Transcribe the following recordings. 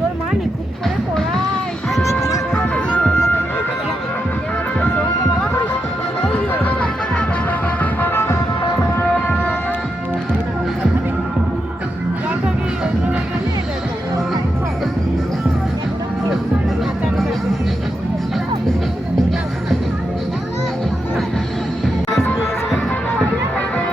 তোর মা নিখুঁত করে পড়ায়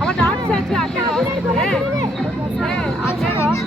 আমার আজকে আজকে রস খেতে হ্যাঁ হ্যাঁ আজকে রস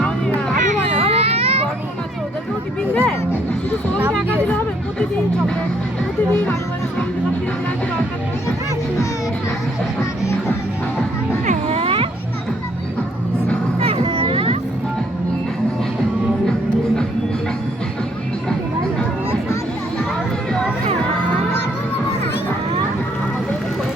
আমি আলু গরম আছে ওদেরকেও টিফিন দে শুধু দিলে হবে প্রতিদিন চকলেট প্রতিদিন আলু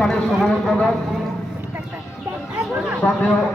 শুভ উদ্বোধক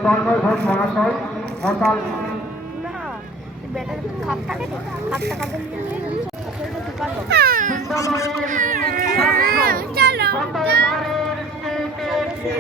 তন্ময় ঘোষ মহাশয় হরতাল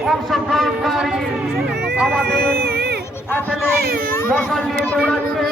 অংশগ্রহণকারী আমাদের মশাল। নিয়ে দৌড়াচ্ছে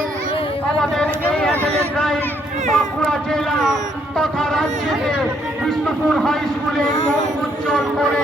আমাদের এই অ্যাথলেটরাই বাঁকুড়া জেলা তথা রাজ্যকে বিষ্ণুপুর হাই স্কুলের মুখ উজ্জ্বল করে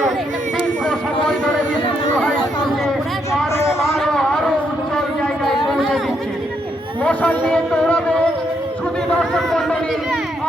দীর্ঘ সময় ধরে বিষ্ণুপুর হাই স্কুলকে আরও আরও আরও উজ্জ্বল জায়গায় পৌঁছে দিচ্ছে। মশাল নিয়ে দৌড়াবে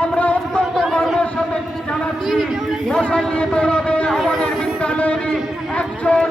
আমরা অত্যন্ত সাথে জানাচ্ছি, মশাল নিয়ে দৌড়াবে আমাদের বিদ্যালয়েরই একজন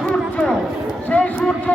সূর্য। সেই সূর্য,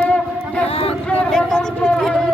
যে সূর্যের মতো উজ্জ্বল হয়ে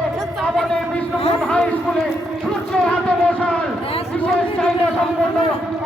আমাদের বিষ্ণুপুর হাই স্কুলে সূর্যের হাতে মশাল বিশেষ চাহিদা সম্পন্ন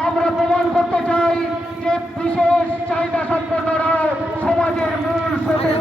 আমরা প্রমাণ করতে চাই যে বিশেষ চাহিদা সম্পন্নরাও সমাজের মূল স্রোতে